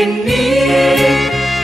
ินนี้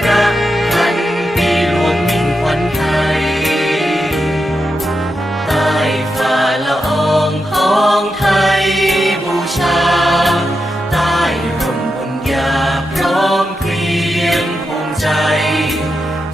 พระพันปีหลวงมิ่งควันไทยใต้ฝ่าละอองของไทยบูชา ใต้ร่มบนยาพร้อมเพรียงภูมิใจ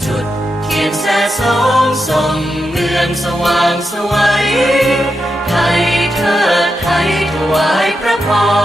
จุดเทียนแสสองส่งเมืองสว่างสวยไทยเธอไทยถวายพระพร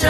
ใจ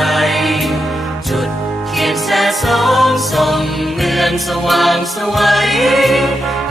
จุดเขียนแสสองส่งเมืองสว่างสวัย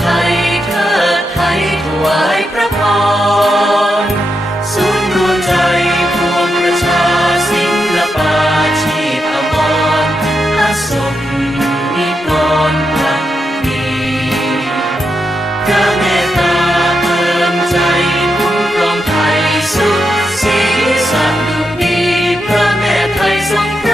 ไทยเธอไทยถวายพระพร